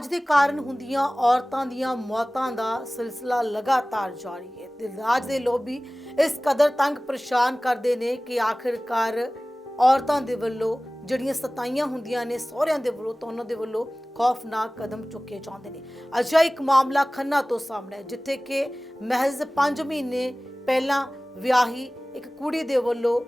ਦਾਜ ਦੇ ਕਾਰਨ ਹੁੰਦੀਆਂ ਔਰਤਾਂ ਦੀਆਂ ਮੌਤਾਂ ਦਾ ਸਿਲਸਿਲਾ ਲਗਾਤਾਰ ਜਾਰੀ ਹੈ। ਤੇ ਦਾਜ ਦੇ ਲੋਭੀ ਇਸ ਕਦਰ ਤੰਗ ਪਰੇਸ਼ਾਨ ਕਰਦੇ ਨੇ ਕਿ ਆਖਿਰਕਾਰ ਔਰਤਾਂ ਦੇ ਵੱਲੋਂ ਜਿਹੜੀਆਂ ਸਤਾਈਆਂ ਹੁੰਦੀਆਂ ਨੇ, ਸਹੁਰਿਆਂ ਦੇ ਵੱਲੋਂ ਤਾਂ ਉਹਨਾਂ ਦੇ ਵੱਲੋਂ ਖੌਫਨਾਕ ਕਦਮ ਚੁੱਕੇ ਜਾਂਦੇ ਨੇ। ਅਜਿਹਾ ਇੱਕ ਮਾਮਲਾ ਖੰਨਾ ਤੋਂ ਸਾਹਮਣੇ ਹੈ, ਜਿੱਥੇ ਕਿ ਮਹਿਜ਼ 5 ਮਹੀਨੇ ਪਹਿਲਾਂ ਵਿਆਹੀ ਇੱਕ ਕੁੜੀ ਦੇ ਵੱਲੋਂ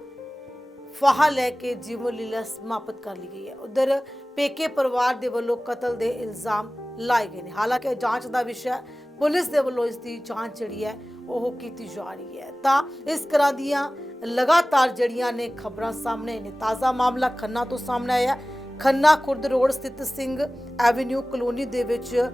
ਫਾਹਾ ਲੈ ਕੇ ਜੀਵਨ ਲੀਲਾ ਸਮਾਪਤ ਕਰ ਲਈ ਗਈ ਹੈ। ਉਧਰ ਪੇਕੇ ਪਰਿਵਾਰ ਦੇ ਵੱਲੋਂ ਕਤਲ ਦੇ ਇਲਜ਼ਾਮ ਲਾਏ ਗਏ ਨੇ। ਹਾਲਾਂਕਿ ਜਾਂਚ ਦਾ ਵਿਸ਼ਾ ਪੁਲਿਸ ਦੇ ਵੱਲੋਂ ਇਸ ਦੀ ਜਾਂਚ ਜਿਹੜੀ ਹੈ, ਉਹ ਕੀਤੀ ਜਾ ਰਹੀ ਹੈ। ਤਾਂ ਇਸ ਤਰ੍ਹਾਂ ਦੀਆਂ ਲਗਾਤਾਰ ਜਿਹੜੀਆਂ ਨੇ ਖਬਰਾਂ ਸਾਹਮਣੇ ਨੇ, ਤਾਜ਼ਾ ਮਾਮਲਾ ਖੰਨਾ ਤੋਂ ਸਾਹਮਣੇ ਆਇਆ। ਖੰਨਾ ਖੁਰਦ ਰੋਡ ਸਥਿਤ ਸਿੰਘ ਐਵੇਨਿਊ ਕਲੋਨੀ ਦੇ ਵਿੱਚ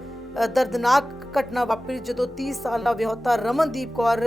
ਦਰਦਨਾਕ ਘਟਨਾ ਵਾਪਰੀ ਜਦੋਂ 30 ਸਾਲਾ ਵਿਆਹੁਤਾ ਰਮਨਦੀਪ ਕੌਰ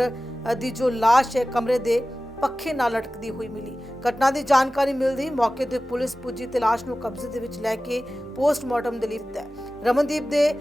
ਦੀ ਜੋ ਲਾਸ਼ ਹੈ, ਕਮਰੇ ਦੇ ਪੱਖੇ ਨਾਲ ਲਟਕਦੀ ਹੋਈ ਮਿਲੀ। ਘਟਨਾ ਦੀ ਜਾਣਕਾਰੀ ਮਿਲਦੀ ਹੀ ਮੌਕੇ ਤੇ ਪੁਲਿਸ ਪੁੱਜੀ ਤੇ ਲਾਸ਼ ਨੂੰ ਕਬਜ਼ੇ ਦੇ ਵਿੱਚ ਲੈ ਕੇ ਪੋਸਟਮਾਰਟਮ ਦੇ ਲਈ ਦਿੱਤਾ। ਰਮਨਦੀਪ ਦੇ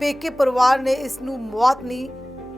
ਪੇਕੇ ਪਰਿਵਾਰ ਨੇ ਇਸ ਨੂੰ ਮੌਤ ਨਹੀਂ,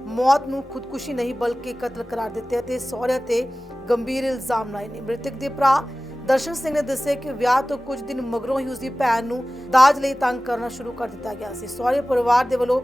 ਮੌਤ ਨੂੰ ਖੁਦਕੁਸ਼ੀ ਨਹੀਂ ਬਲਕਿ ਕਤਲ ਕਰਾਰ ਦਿੱਤਾ ਤੇ ਸਹੁਰਿਆਂ ਤੇ ਗੰਭੀਰ ਇਲਜ਼ਾਮ ਲਾਏ ਨੇ। ਮ੍ਰਿਤਕ ਦੇ ਭਰਾ ਦਰਸ਼ਨ ਸਿੰਘ ਨੇ ਦੱਸਿਆ ਕਿ ਵਿਆਹ ਤੋਂ ਕੁਝ ਦਿਨ ਮਗਰੋਂ ਹੀ ਉਸਦੀ ਭੈਣ ਨੂੰ ਦਾਜ ਲਈ ਤੰਗ ਕਰਨਾ ਸ਼ੁਰੂ ਕਰ ਦਿੱਤਾ ਗਿਆ ਸੀ। ਸਹੁਰੇ ਪਰਿਵਾਰ ਦੇ ਵੱਲੋਂ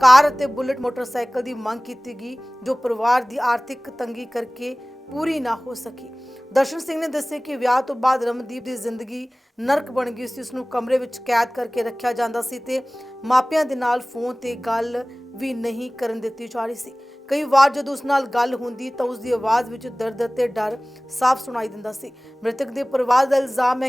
ਕਾਰ ਅਤੇ ਬੁਲਟ ਮੋਟਰਸਾਈਕਲ ਦੀ ਮੰਗ ਕੀਤੀ ਗਈ, ਜੋ ਪਰਿਵਾਰ ਦੀ ਆਰਥਿਕ ਤੰਗੀ ਕਰਕੇ ਪੂਰੀ ਨਾ ਹੋ ਸਕੀ। ਦਰਸ਼ਨ ਸਿੰਘ ਨੇ ਦੱਸਿਆ ਕਿ ਵਿਆਹ ਤੋਂ ਬਾਅਦ ਰਮਨਦੀਪ ਦੀ ਜ਼ਿੰਦਗੀ ਨਰਕ ਬਣ ਗਈ ਸੀ। ਉਸ ਨੂੰ ਕਮਰੇ ਵਿੱਚ ਕੈਦ ਕਰਕੇ ਰੱਖਿਆ ਜਾਂਦਾ ਸੀ ਤੇ ਮਾਪਿਆਂ ਦੇ ਨਾਲ ਫੋਨ ਤੇ ਗੱਲ ਵੀ ਨਹੀਂ ਕਰਨ ਦਿੱਤੀ ਜਾ ਰਹੀ ਸੀ। ਕਈ ਵਾਰ ਜਦੋਂ ਉਸ ਨਾਲ ਗੱਲ ਹੁੰਦੀ ਤਾਂ ਉਸ ਦੀ ਆਵਾਜ਼ ਵਿੱਚ ਦਰਦ ਅਤੇ ਡਰ ਸਾਫ਼ ਸੁਣਾਈ ਦਿੰਦਾ ਸੀ। ਮ੍ਰਿਤਕ ਦੇ ਪਰਿਵਾਰ ਦਾ ਇਲਜ਼ਾਮ ਹੈ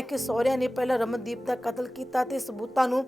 ਕਿ ਸਹੁਰਿਆਂ ਨੇ ਪਹਿਲਾਂ ਰਮਨਦੀਪ ਦਾ ਕਤਲ ਕੀਤਾ ਤੇ ਸਬੂਤਾਂ ਨੂੰ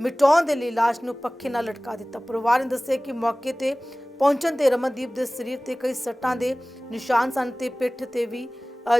ਮਿਟਾਉਣ ਦੇ ਲਈ ਲਾਸ਼ ਨੂੰ ਪੱਖੇ ਨਾਲ ਲਟਕਾ ਦਿੱਤਾ। ਪਰਿਵਾਰ ਨੇ ਦੱਸਿਆ ਕਿ ਮੌਕੇ ਤੇ ਪਹੁੰਚਣ ਤੇ ਰਮਨਦੀਪ ਦੇ ਸਰੀਰ ਤੇ ਕਈ ਸੱਟਾਂ ਦੇ ਨਿਸ਼ਾਨ ਸਨ ਤੇ ਪਿੱਠ ਤੇ ਵੀ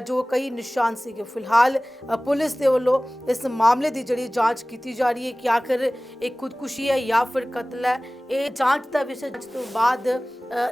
ਜੋ ਕਈ ਨਿਸ਼ਾਨ ਸੀਗੇ। ਫਿਲਹਾਲ ਪੁਲਿਸ ਦੇ ਵੱਲੋਂ ਇਸ ਮਾਮਲੇ ਦੀ ਜਿਹੜੀ ਜਾਂਚ ਕੀਤੀ ਜਾ ਰਹੀ ਹੈ ਕਿ ਆਖਰ ਇਹ ਖੁਦਕੁਸ਼ੀ ਹੈ ਜਾਂ ਫਿਰ ਕਤਲ ਹੈ ਇਹ ਜਾਂਚ ਦਾ ਵਿਸ਼ਾ ਜਾਂਚ ਤੋਂ ਬਾਅਦ ਅ,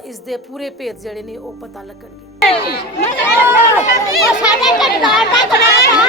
ਇਸ ਦੇ ਪੂਰੇ ਭੇਦ ਜਿਹੜੇ ਨੇ ਉਹ ਪਤਾ ਲੱਗਣਗੇ। ਸਾਡੇ ਕਿਰਦਾਰ ਦਾ ਗੁਨਾਹ ਆ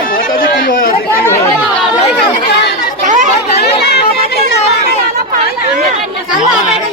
ਮਾਤਾ ਜੀ ਕੀ ਹੋਇਆ? ਸੀ ਕੀ ਹੋਇਆ ਇੱਕ ਮਿੰਟ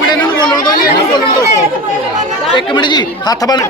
ਇਹਨਾਂ ਨੂੰ ਬੋਲਣ ਦਿਓ ਜੀ ਇਹਨੂੰ ਬੋਲਣ ਦਿਓ ਇੱਕ ਮਿੰਟ ਜੀ ਹੱਥ ਬੰਨ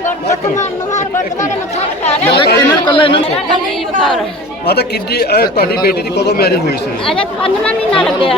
ਇਹਨਾਂ ਨੂੰ ਕੱਲਾ ਇਹਨਾਂ ਨੂੰ ਮਾਤਾ ਕਿੰਨੀ ਇਹ ਤੁਹਾਡੀ ਬੇਟੀ ਦੀ ਕਦੋਂ ਮੈਰਿਜ ਹੋਈ ਸੀ? ਅਜੇ ਪੰਜਵਾਂ ਮਹੀਨਾ ਲੱਗਿਆ।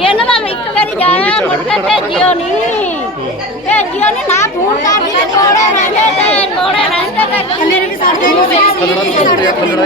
ਇਹਨਾਂ ਦਾ ਇੱਕ ਵਾਰੀ ਜਾਇਆ ਮੁੜ ਕੇ ਭੇਜਿਓ ਨਹੀਂ ਭੇਜਿਓ ਨਹੀਂ ਨਾ ਫੋਨ ਕਰਕੇ ਤੋੜੇ ਰਹਿੰਦੇ ਤੇ ਤੋੜੇ ਰਹਿੰਦੇ ਤੇ ਕੱਲੇ ਵੀ ਸਾਡੇ ਨੂੰ ਬੋਲਦੇ ਆ ਖੰਡੜਾ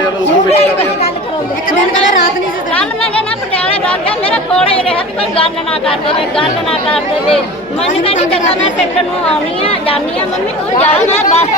ਇੱਕ ਦਿਨ ਕਦੇ ਰਾਤ ਨਹੀਂ ਸੀ ਕੱਲ ਮੈਂ ਜਨਾ ਪਟਿਆਲੇ ਗਿਆ ਮੇਰਾ ਕੋਲੇ ਹੀ ਰਿਹਾ ਵੀ ਕੋਈ ਗੱਲ ਨਾ ਕਰ ਦੇਵੇ ਗੱਲ ਨਾ ਕਰ ਦੇਵੇ। ਮੈਂ ਕਹਿੰਦੀ ਜਦੋਂ ਮੈਂ ਪਿੰਡ ਨੂੰ ਆਉਣੀ ਆ ਜਾਨੀ ਆ ਮੰਮੀ ਤੂੰ ਜਾ ਮੈਂ ਬਸ।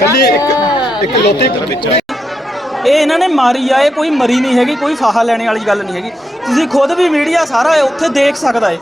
ਕੱਲੀ ਇੱਕ ਇੱਕ ਲੋਤੀ ਵਿੱਚ ਇਹ ਇਹਨਾਂ ਨੇ ਮਾਰੀ ਆ ਇਹ ਕੋਈ ਮਰੀ ਨਹੀਂ ਹੈਗੀ ਕੋਈ ਫਾਹਾ ਲੈਣੇ ਵਾਲੀ ਗੱਲ ਨਹੀਂ ਹੈਗੀ। ਤੁਸੀਂ ਖੁਦ ਵੀ ਮੀਡੀਆ ਸਾਰਾ ਉੱਥੇ ਦੇਖ ਸਕਦਾ ਹੈ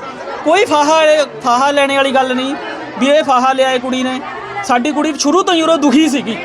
ਕੋਈ ਫਾਹਾ ਫਾਹਾ ਲੈਣੇ ਵਾਲੀ ਗੱਲ ਨਹੀਂ ਵੀ ਇਹ ਫਾਹਾ ਲਿਆ ਇਹ ਕੁੜੀ ਨੇ। ਸਾਡੀ ਕੁੜੀ ਸ਼ੁਰੂ ਤੋਂ ਹੀ ਉਹ ਦੁਖੀ ਸੀਗੀ।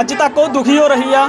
ਅੱਜ ਤੱਕ ਉਹ ਦੁਖੀ ਹੋ ਰਹੀ ਆ।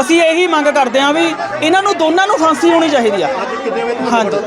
ਅਸੀਂ ਇਹੀ ਮੰਗ ਕਰਦੇ ਆ ਵੀ ਇਹਨਾਂ ਨੂੰ ਦੋਨਾਂ ਨੂੰ ਫਾਂਸੀ ਹੋਣੀ ਚਾਹੀਦੀ ਆ। ਹਾਂਜੀ।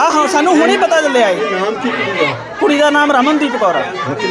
ਆ ਹਾਂ ਸਾਨੂੰ ਹੁਣੇ ਪਤਾ ਚੱਲਿਆ ਏ ਨਾਮ ਕੀ ਕੁੜੀ ਦਾ? ਕੁੜੀ ਦਾ ਨਾਮ ਰਮਨਦੀਪ ਕੌਰ ਆ।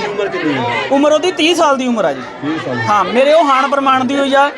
ਉਮਰ ਕਿੰਨੀ ਹੈ ਉਮਰ ਉਹਦੀ 30 ਸਾਲ ਦੀ ਉਮਰ ਆ ਜੀ। 20 ਸਾਲ। ਹਾਂ ਮੇਰੇ ਉਹ ਹਾਨ ਪ੍ਰਮਾਣ ਦੀ ਹੋਈ ਆ।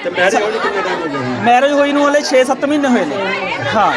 ਮੈਰਿਜ ਹੋਈ ਨੂੰ ਹਲੇ 6-7 ਮਹੀਨੇ ਹੋਏ ਨੇ। ਹਾਂ।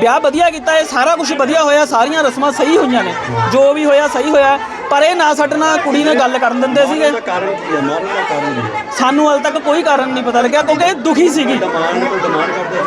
ਵਿਆਹ ਵਧੀਆ ਕੀਤਾ ਇਹ ਸਾਰਾ ਕੁਝ ਵਧੀਆ ਹੋਇਆ ਸਾਰੀਆਂ ਰਸਮਾਂ ਸਹੀ ਹੋਈਆਂ ਨੇ। ਜੋ ਵੀ ਹੋਇਆ ਸਹੀ ਹੋਇਆ। ਪਰ ਇਹ ਨਾ ਸਾਡੇ ਨਾਲ ਕੁੜੀ ਨਾਲ ਗੱਲ ਕਰਨ ਦਿੰਦੇ ਸੀਗੇ। ਇਹਦਾ ਕਾਰਨ ਕੀ ਹੈ? ਮਾਰਨ ਦਾ ਕਾਰਨ ਕੀ ਹੈ? ਸਾਨੂੰ ਹਾਲੇ ਤੱਕ ਕੋਈ ਕਾਰਨ ਨਹੀਂ ਪਤਾ ਲੱਗਿਆ ਕਿਉਂਕਿ ਇਹ ਦੁਖੀ ਸੀਗੀ। ਡਿਮਾਂਡ ਨੂੰ ਕੋਈ ਡਿਮਾਂਡ ਕਰਦਾ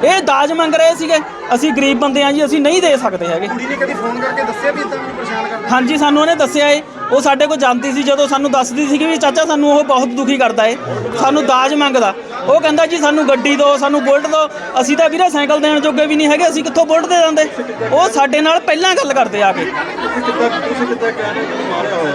ਸੀ? ਇਹ ਦਾਜ ਮੰਗ ਰਹੇ ਸੀਗੇ। ਅਸੀਂ ਗਰੀਬ ਬੰਦੇ ਆ ਜੀ ਅਸੀਂ ਨਹੀਂ ਦੇ ਸਕਦੇ ਹੈਗੇ। ਕੁੜੀ ਨੇ ਕਦੀ ਫੋਨ ਕਰਕੇ ਦੱਸਿਆ ਵੀ ਇਦਾਂ ਮੈਨੂੰ ਪਰੇਸ਼ਾਨ ਕਰਦਾ ਹਾਂਜੀ ਸਾਨੂੰ ਉਹਨੇ ਦੱਸਿਆ ਏ। ਉਹ ਸਾਡੇ ਕੋਲ ਜਾਂਦੀ ਸੀ ਜਦੋਂ ਸਾਨੂੰ ਦੱਸਦੀ ਸੀ ਕਿ ਵੀ ਚਾਚਾ ਸਾਨੂੰ ਉਹ ਬਹੁਤ ਦੁਖੀ ਕਰਦਾ ਏ, ਸਾਨੂੰ ਦਾਜ ਮੰਗਦਾ। ਉਹ ਕਹਿੰਦਾ ਜੀ ਸਾਨੂੰ ਗੱਡੀ ਦਿਓ, ਸਾਨੂੰ ਬੁਲਟ ਦਿਓ। ਅਸੀਂ ਤਾਂ ਵੀਰੇ ਸਾਈਕਲ ਦੇਣ ਜੋਗੇ ਵੀ ਨਹੀਂ ਹੈਗੇ, ਅਸੀਂ ਕਿੱਥੋਂ ਬੁਲਟ ਦੇ ਦਿੰਦੇ? ਉਹ ਸਾਡੇ ਨਾਲ ਪਹਿਲਾਂ ਗੱਲ ਕਰਦੇ ਆ ਕੇ। ਤੁਸੀਂ ਕਿੱਦਾਂ ਕਹਿ ਰਹੇ ਹੋ ਮਾਰਿਆ ਹੋਇਆ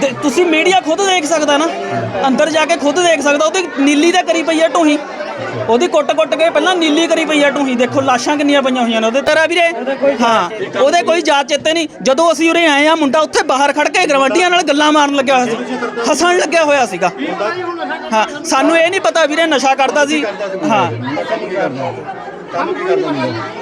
ਦੇ- ਤੁਸੀਂ ਮੀਡੀਆ ਖੁਦ ਦੇਖ ਸਕਦਾ ਨਾ। ਅੰਦਰ ਜਾ ਕੇ ਖੁਦ ਦੇਖ ਸਕਦਾ, ਉਹਦੇ ਨੀਲੀ ਤਾਂ ਕਰੀ ਪਈ ਹੈ ਢੂਹੀ। ਉਹਦੀ ਕੁੱਟ-ਕੁੱਟ ਕੇ ਪਹਿਲਾਂ ਨੀਲੀ ਕਰੀ ਪਈ ਆ ਢੂਹੀ ਦੇਖੋ ਲਾਸ਼ਾਂ ਕਿੰਨੀਆਂ ਪਈਆਂ ਹੋਈਆਂ ਨੇ ਉਹਦੇ ਤੇਰਾ ਵੀਰੇ ਹਾਂ ਉਹਦੇ ਕੋਈ ਜਾਤ ਚੇਤੇ ਨਹੀਂ। ਜਦੋਂ ਅਸੀਂ ਉਰੇ ਆਏ ਆ ਮੁੰਡਾ ਉੱਥੇ ਬਾਹਰ ਖੜ ਕੇ ਗਰਵੰਡੀਆਂ ਨਾਲ ਗੱਲਾਂ ਮਾਰਨ ਲੱਗਿਆ ਹੋਇਆ ਸੀ। ਹੱਸਣ ਲੱਗਿਆ ਹੋਇਆ ਸੀਗਾ। ਹਾਂ ਸਾਨੂੰ ਇਹ ਨਹੀਂ ਪਤਾ ਵੀਰੇ ਨਸ਼ਾ ਕਰਦਾ ਸੀ। ਹਾਂ।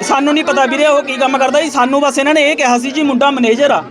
ਸਾਨੂੰ ਨਹੀਂ ਪਤਾ ਵੀਰੇ ਉਹ ਕੀ ਕੰਮ ਕਰਦਾ ਸੀ। ਸਾਨੂੰ ਬਸ ਇਹਨਾਂ ਨੇ ਇਹ ਕਿਹਾ ਸੀ ਜੀ ਮੁੰਡਾ ਮੈਨੇਜਰ ਆ।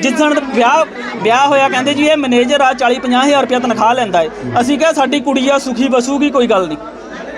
ਜਿਸ ਦਿਨ ਵਿਆਹ ਵਿਆਹ ਹੋਇਆ ਕਹਿੰਦੇ ਜੀ ਇਹ ਮੈਨੇਜਰ ਆ 40 50 ਹਜ਼ਾਰ ਰੁਪਇਆ ਤਨਖਾਹ ਲੈਂਦਾ ਏ। ਅਸੀਂ ਕਿਹਾ ਸਾਡੀ ਕੁੜੀ ਆ ਸੁਖੀ ਬਸੂਗੀ ਕੋਈ ਗੱਲ ਨਹੀਂ।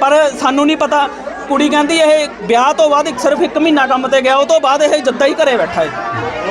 ਪਰ ਸਾਨੂੰ ਨਹੀਂ ਪਤਾ। ਕੁੜੀ ਕਹਿੰਦੀ ਇਹ ਵਿਆਹ ਤੋਂ ਬਾਅਦ ਇੱਕ ਸਿਰਫ ਇੱਕ ਮਹੀਨਾ ਕੰਮ ਤੇ ਗਿਆ ਉਹ ਤੋਂ ਬਾਅਦ ਇਹ ਜੱਦਾ ਹੀ ਘਰੇ ਬੈਠਾ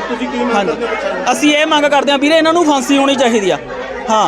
ਤੁਸੀਂ ਕੀ ਮੰਗ ਕਰਦੇ ਹੋ ਬੱਚਾ ਅਸੀਂ ਇਹ ਮੰਗ ਕਰਦੇ ਹਾਂ ਵੀਰੇ ਇਹਨਾਂ ਨੂੰ ਫਾਂਸੀ ਹੋਣੀ ਚਾਹੀਦੀ ਆ। ਹਾਂ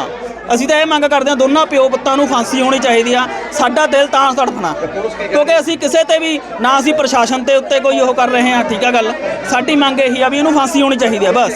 ਅਸੀਂ ਤਾਂ ਇਹ ਮੰਗ ਕਰਦੇ ਹਾਂ ਦੋਨਾਂ ਪਿਓ ਪੁੱਤਾਂ ਨੂੰ ਫਾਂਸੀ ਹੋਣੀ ਚਾਹੀਦੀ ਆ। ਸਾਡਾ ਦਿਲ ਤਾਂ ਤੜਫਣਾ ਕਿਉਂਕਿ ਅਸੀਂ ਕਿਸੇ ਤੇ ਵੀ ਨਾ ਅਸੀਂ ਪ੍ਰਸ਼ਾਸਨ ਤੇ ਉੱਤੇ ਕੋਈ ਉਹ ਕਰ ਰਹੇ ਹਾਂ ਠੀਕ ਆ ਗੱਲ। ਸਾਡੀ ਮੰਗ ਇਹੀ ਆ ਵੀ ਇਹਨੂੰ ਫਾਂਸੀ ਹੋਣੀ ਚਾਹੀਦੀ ਆ ਬਸ।